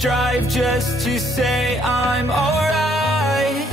I strive just to say I'm alright.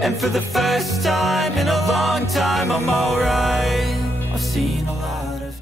And for the first time in a long time, I'm alright. I've seen a lot of.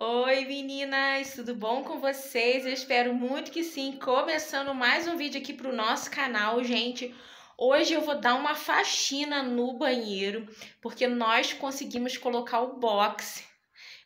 Oi meninas, tudo bom com vocês? Eu espero muito que sim. Começando mais um vídeo aqui pro nosso canal, gente. Hoje eu vou dar uma faxina no banheiro, porque nós conseguimos colocar o box.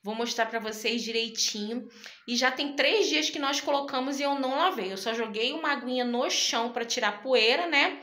Vou mostrar para vocês direitinho. E já tem três dias que nós colocamos e eu não lavei. Eu só joguei uma aguinha no chão para tirar poeira, né?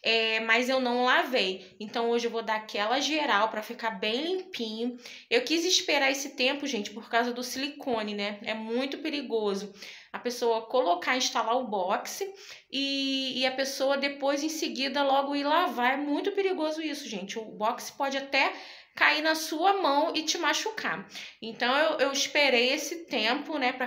É, mas eu não lavei. Então hoje eu vou dar aquela geral para ficar bem limpinho. Eu quis esperar esse tempo, gente, por causa do silicone, né? É muito perigoso a pessoa colocar, instalar o box e, e a pessoa depois em seguida logo ir lavar. É muito perigoso isso, gente. O box pode até cair na sua mão e te machucar. Então eu, eu esperei esse tempo, né, para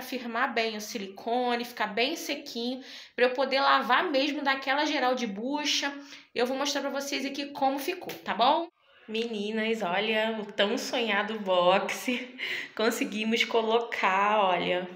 firmar bem o silicone, ficar bem sequinho, para eu poder lavar mesmo daquela geral de bucha. Eu vou mostrar para vocês aqui como ficou, tá bom? Meninas, olha o tão sonhado box. Conseguimos colocar, olha,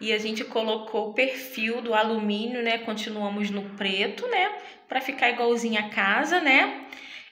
e a gente colocou o perfil do alumínio, né? Continuamos no preto, né? Para ficar igualzinho a casa, né?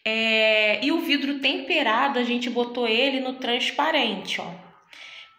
É, e o vidro temperado, a gente botou ele no transparente, ó.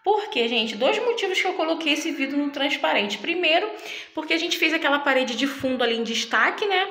Por quê, gente? Dois motivos que eu coloquei esse vidro no transparente. Primeiro, porque a gente fez aquela parede de fundo ali em destaque, né?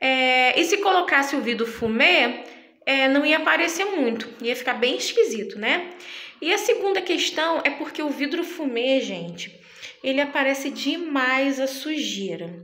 É, e se colocasse o vidro fumê, é, não ia aparecer muito, ia ficar bem esquisito, né? E a segunda questão é porque o vidro fumê, gente, ele aparece demais a sujeira,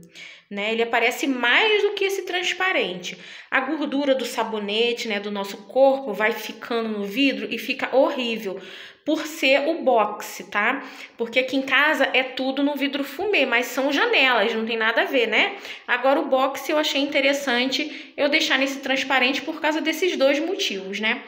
né? Ele aparece mais do que esse transparente. A gordura do sabonete, né, do nosso corpo vai ficando no vidro e fica horrível por ser o boxe, tá? Porque aqui em casa é tudo no vidro fumê, mas são janelas, não tem nada a ver, né? Agora o boxe eu achei interessante eu deixar nesse transparente por causa desses dois motivos, né?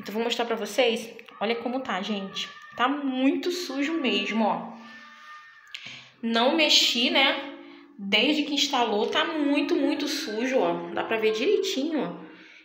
Então vou mostrar para vocês. Olha como tá, gente. Tá muito sujo mesmo, ó. Não mexi, né? Desde que instalou, tá muito, muito sujo, ó. Dá pra ver direitinho, ó.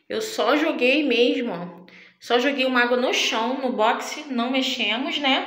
Eu só joguei mesmo, ó. Só joguei uma água no chão, no boxe, não mexemos, né?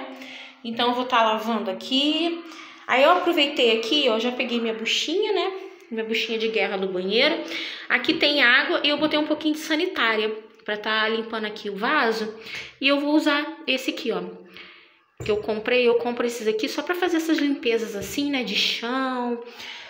Então, eu vou estar tá lavando aqui. Aí, eu aproveitei aqui, ó, já peguei minha buchinha, né? Minha buchinha de guerra do banheiro. Aqui tem água e eu botei um pouquinho de sanitária para estar tá limpando aqui o vaso. E eu vou usar esse aqui, ó. Que eu comprei, eu compro esses aqui só para fazer essas limpezas assim, né, de chão.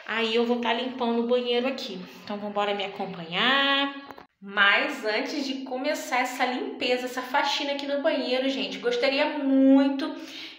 Aí eu vou estar tá limpando o banheiro aqui. Então, vamos embora me acompanhar. Mas antes de começar essa limpeza, essa faxina aqui no banheiro, gente, gostaria muito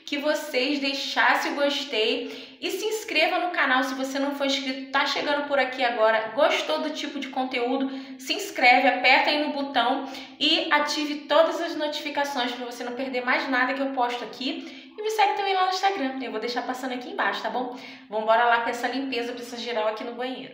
que vocês deixassem o gostei e se inscreva no canal se você não for inscrito, tá chegando por aqui agora, gostou do tipo de conteúdo, se inscreve, aperta aí no botão e ative todas as notificações para você não perder mais nada que eu posto aqui. E me segue também lá no Instagram, eu vou deixar passando aqui embaixo, tá bom? Vamos embora lá pra essa limpeza, pra essa geral aqui no banheiro.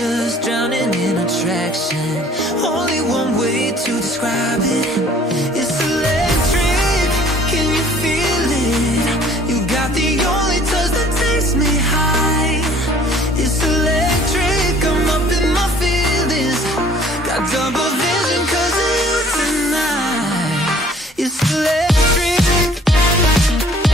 just drowning in attraction. Only one way to describe it.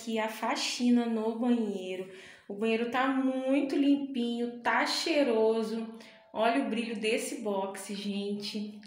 Aqui a faxina no banheiro. O banheiro tá muito limpinho, tá cheiroso. Olha o brilho desse box, gente.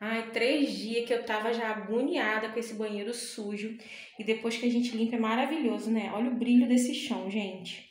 Ai, três dias que eu tava já agoniada com esse banheiro sujo. E depois que a gente limpa é maravilhoso, né? Olha o brilho desse chão, gente.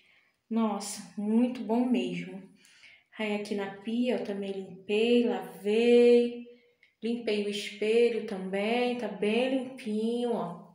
Nossa, muito bom mesmo. Aí aqui na pia eu também limpei, lavei. Limpei o espelho também, tá bem limpinho, ó.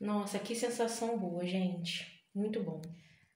Nossa, que sensação boa, gente. Muito bom.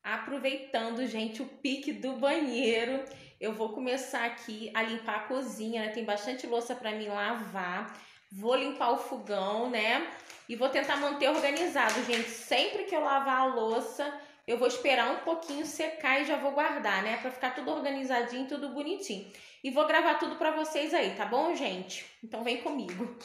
Aproveitando, gente, o pique do banheiro, eu vou começar aqui a limpar a cozinha, né? Tem bastante louça para mim lavar. Vou limpar o fogão, né? E vou tentar manter organizado, gente. Sempre que eu lavar a louça, eu vou esperar um pouquinho secar e já vou guardar, né? Pra ficar tudo organizadinho, tudo bonitinho. E vou gravar tudo pra vocês aí, tá bom, gente? Então vem comigo.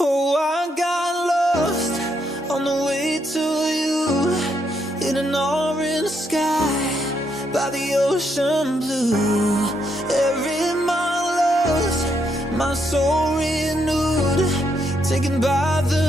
Oh, I got lost on the way to you in an orange sky by the ocean blue. Every mile lost, my soul renewed, taken by the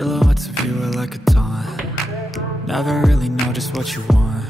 Silhouettes of you are like a taunt. Never really know just what you want.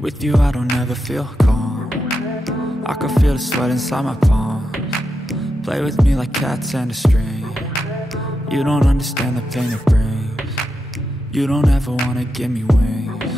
With you, I don't ever feel calm. I can feel the sweat inside my palms. Play with me like cats and a string. You don't understand the pain it brings. You don't ever wanna give me wings.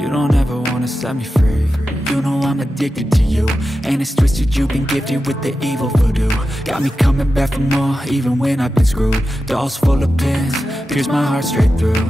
You don't ever wanna set me free. You know I'm addicted to you. And it's twisted, you've been gifted with the evil voodoo. Got me coming back for more, even when I've been screwed. Dolls full of pins, pierce my heart straight through.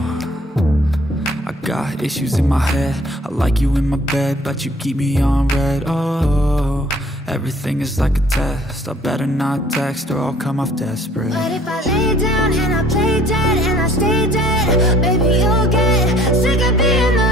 I got issues in my head. I like you in my bed, but you keep me on red. Oh, everything is like a test. I better not text or I'll come off desperate. But if I lay down and I play dead and I stay dead, baby, you'll get sick of being the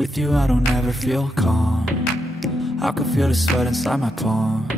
with you, I don't ever feel calm. I can feel the sweat inside my palms.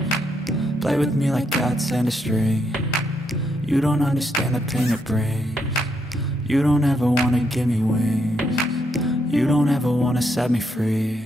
Play with me like cats and a string. You don't understand the pain it brings. You don't ever wanna give me wings. You don't ever wanna set me free.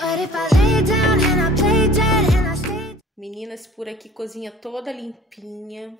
But if I lay down and I play dead and I stay Meninas, por aqui cozinha toda limpinha,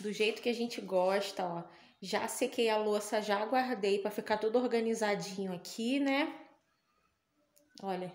do jeito que a gente gosta, ó. Já sequei a louça, já guardei pra ficar tudo organizadinho aqui, né? Olha,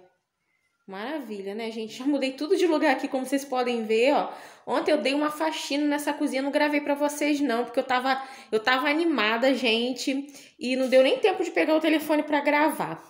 maravilha, né, gente? Já mudei tudo de lugar aqui, como vocês podem ver, ó. Ontem eu dei uma faxina nessa cozinha, não gravei pra vocês não, porque eu tava, eu tava animada, gente, e não deu nem tempo de pegar o telefone pra gravar.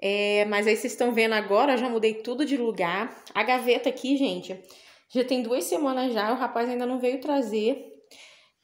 É, mas aí vocês estão vendo agora, já mudei tudo de lugar. A gaveta aqui, gente, já tem duas semanas já, o rapaz ainda não veio trazer,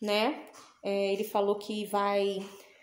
né? É, ele falou que vai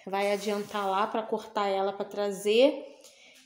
vai adiantar lá para cortar ela para trazer.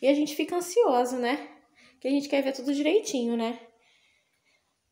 E a gente fica ansioso, né? Que a gente quer ver tudo direitinho, né?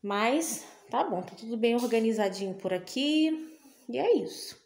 Mas tá bom, tá tudo bem organizadinho por aqui. E é isso.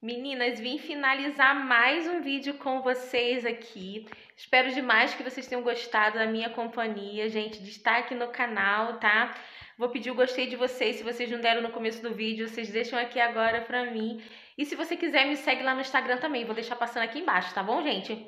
Meninas, vim finalizar mais um vídeo com vocês aqui. Espero demais que vocês tenham gostado da minha companhia, gente. Destaque no canal, tá? Vou pedir o gostei de vocês. Se vocês não deram no começo do vídeo, vocês deixam aqui agora pra mim. E se você quiser, me segue lá no Instagram também. Vou deixar passando aqui embaixo, tá bom, gente?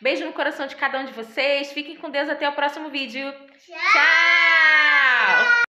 Beijo no coração de cada um de vocês. Fiquem com Deus. Até o próximo vídeo. Tchau!